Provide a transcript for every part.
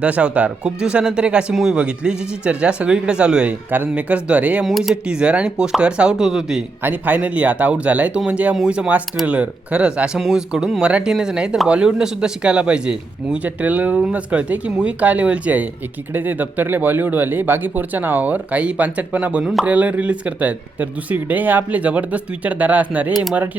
दशावतार खूप दिवसानंतर एक अशी मूवी बघितली जिची चर्चा सगळीकडे चालू आहे. कारण मेकर्सद्वारे या मूवीचे टीजर आणि पोस्टर्स आउट होत होते. आणि फायनली आता आउट झालाय तो म्हणजे या मूवीचा मास ट्रेलर खरंच अशा मूवीजकडून मराठीनेच नाही तर बॉलिवूडने सुद्धा शिकायला पाहिजे. मूवीच्या ट्रेलरवरूनच कळते की मूवी काय लेवलची आहे. एकीकडे ते दप्तरले बॉलिवूडवाले बागी फोरच्या नावावर काही पांचटपणा बनवून ट्रेलर रिलीज करतायत. तर दुसरीकडे हे आपले जबरदस्त विचारधारा असणारे हे मराठी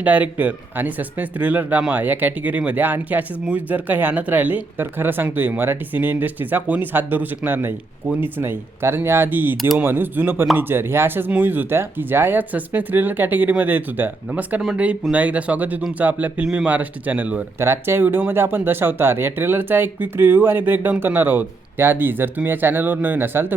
डायरेक्टर आणि सस्पेन्स थ्रिलर ड्रामा या कॅटेगरीमध्ये आणखी असेच मूवीज जर काही आणत राहिले तर खरं सांगतोय मराठी सिने इंडस्ट्रीचा कोणीच हात धरू शकणार नाही कोणीच नाही. कारण याआधी देव माणूस जुनं फर्निचर ह्या अशाच मूवीज होत्या की ज्या या सस्पेन्स थ्रिलर कॅटेगरीमध्ये येत होत्या. नमस्कार मंडळी पुन्हा एकदा स्वागत आहे तुमचं आपल्या फिल्मी महाराष्ट्र चॅनलवर तर आजच्या या व्हिडिओमध्ये आपण दशावतार या ट्रेलरचा एक क्विक रिव्ह्यू आणि ब्रेकडाऊन करणार आहोत. त्याआधी जर तुम्ही या चॅनलवर नवीन असाल तर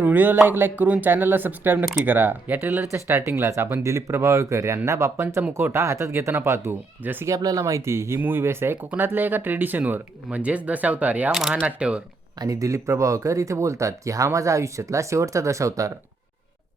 व्हिडिओला एक लाईक करून चॅनलला सबस्क्राईब नक्की करा. या ट्रेलरच्या स्टार्टिंगलाच आपण दिलीप प्रभावळकर यांना बाप्पांचा मुखवटा हातात घेताना पाहतो. जसे की आपल्याला माहिती ही मूवी बेस आहे कोकणातल्या एका ट्रेडिशनवर म्हणजेच दशावतार या महानाट्यावर. आणि दिलीप प्रभावकर इथे बोलतात की हा माझा आयुष्यातला शेवटचा दशावतार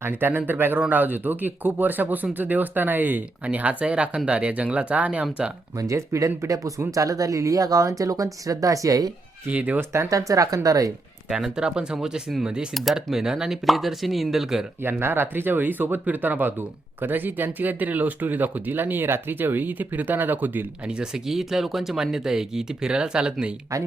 आणि त्यानंतर बॅकग्राऊंड आवाज येतो की खूप वर्षापासूनचं देवस्थान आहे आणि हाच आहे राखणदार या जंगलाचा आणि आमचा. म्हणजेच पिढ्यानपिढ्यापासून चालत आलेली या गावांच्या लोकांची श्रद्धा अशी आहे की हे देवस्थान त्यांचं राखणदार आहे. त्यानंतर आपण समोरच्या सीनमध्ये सिद्धार्थ मेनन आणि प्रियदर्शिनी इंदलकर यांना रात्रीच्या वेळी सोबत फिरताना पाहतो. कदाचित त्यांची काहीतरी लव्ह स्टोरी दाखवतील आणि रात्रीच्या वेळी इथे फिरताना दाखवतील. आणि जसं की इथल्या लोकांची मान्यता आहे की इथे फिरायला चालत नाही. आणि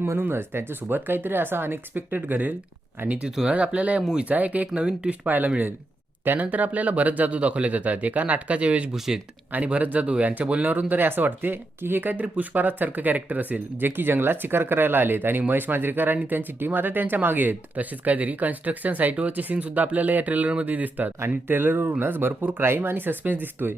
म्हणूनच त्यांच्यासोबत काहीतरी असा अनएक्सपेक्टेड घडेल. आणि तिथूनच आपल्याला या मूवीचा एक एक नवीन ट्विस्ट पाहायला मिळेल. त्यानंतर आपल्याला भरत जाधव दाखवले जातात एका नाटकाच्या वेशभूषेत. आणि भरत जाधव यांच्या बोलण्यावरून तरी असं वाटते की हे काहीतरी पुष्पाराज सारखं कॅरेक्टर असेल जे की जंगलात शिकार करायला आलेत आणि महेश मांजरेकर आणि त्यांची टीम आता त्यांच्या मागे आहेत. तसेच काहीतरी कन्स्ट्रक्शन साईटवरचे सीन सुद्धा आपल्याला या ट्रेलरमध्ये दिसतात. आणि ट्रेलरवरूनच भरपूर क्राईम आणि सस्पेन्स दिसतोय.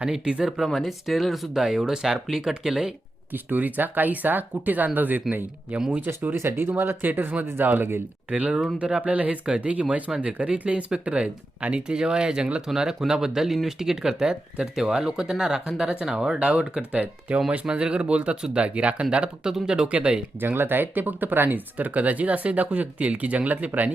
आणि टीजर प्रमाणेच ट्रेलर सुद्धा एवढं शार्पली कट केलंय की स्टोरीचा काहीसा कुठेच अंदाज येत नाही. या मूवीच्या स्टोरीसाठी तुम्हाला थिएटर्समध्ये जावं लागेल. ट्रेलरवरून तर आपल्याला हेच कळते की महेश मांजरेकर इथले इन्स्पेक्टर आहेत. आणि ते जेव्हा या जंगलात होणाऱ्या खुनाबद्दल इन्व्हेस्टिगेट करतायत तर तेव्हा लोक त्यांना राखणदाराच्या नावावर डायव्हर्ट करतायत. तेव्हा महेश मांजरेकर बोलतात सुद्धा की राखणदार फक्त तुमच्या डोक्यात आहे. जंगलात आहेत ते फक्त प्राणीच. तर कदाचित असे दाखवू शकतील की जंगलातले प्राणी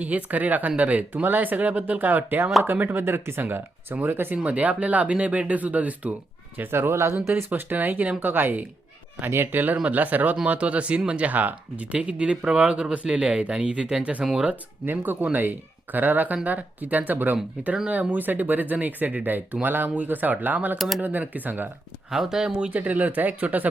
हेच खरे राखणदार आहेत. तुम्हाला या सगळ्याबद्दल काय वाटते आम्हाला कमेंटमध्ये नक्की सांगा. समोर एका सीनमध्ये आपल्याला अभिनय बेर्डे सुद्धा दिसतो. ज्याचा रोल अजून तरी स्पष्ट नाही की नेमका काय आहे. आणि या ट्रेलरमधला सर्वात महत्त्वाचा सीन म्हणजे हा जिथे की दिलीप प्रभाळकर बसलेले आहेत आणि इथे त्यांच्या समोरच नेमकं कोण आहे? खरा राखणदार की त्यांचा भ्रम? मित्रांनो या मूवीसाठी बरेच जण एक्साइटेड आहेत. तुम्हाला हा मूवी कसा वाटला? आम्हाला कमेंटमध्ये नक्की सांगा. हा होता या मूवीच्या ट्रेलरचा एक छोटासा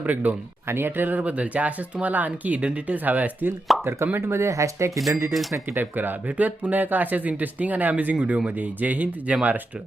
ब्रेकडाऊन आणि या ट्रेलरबद्दलच्या अशाच तुम्हाला आणखी हिडन डिटेल्स हव्या असतील तर कमेंटमध्ये हॅशटॅग हिडन डिटेल्स नक्की टाईप करा. भेटूयात पुन्हा एका अशाच इंटरेस्टिंग आणि अमेझिंग व्हिडिओमध्ये जय हिंद जय महाराष्ट्र.